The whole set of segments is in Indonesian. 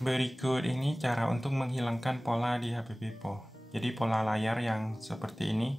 Berikut ini cara untuk menghilangkan pola di HP Vivo. Jadi pola layar yang seperti ini.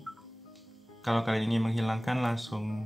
Kalau kalian ingin menghilangkan langsung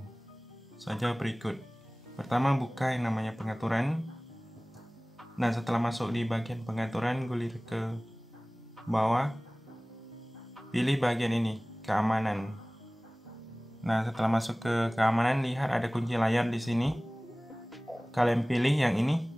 saja berikut. Pertama buka yang namanya pengaturan. Nah setelah masuk di bagian pengaturan gulir ke bawah. Pilih bagian ini, keamanan. Nah setelah masuk ke keamanan lihat ada kunci layar di sini. Kalian pilih yang ini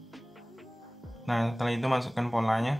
Nah, setelah itu masukkan polanya.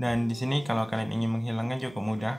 Dan di sini kalau kalian ingin menghilangkan cukup mudah.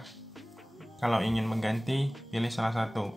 Kalau ingin mengganti, pilih salah satu.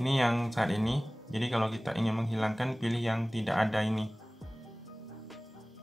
Ini yang saat ini. Jadi kalau kita ingin menghilangkan, pilih yang tidak ada ini.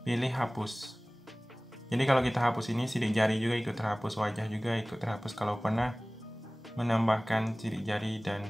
Pilih hapus. Jadi kalau kita hapus ini, sidik jari juga ikut terhapus, wajah juga ikut terhapus kalau pernah menambahkan sidik jari dan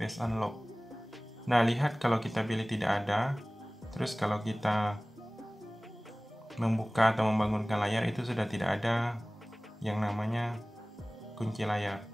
face unlock. Nah, lihat kalau kita pilih tidak ada, terus kalau kita membuka atau membangunkan layar itu sudah tidak ada yang namanya kunci layar.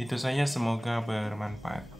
Itu saja semoga bermanfaat.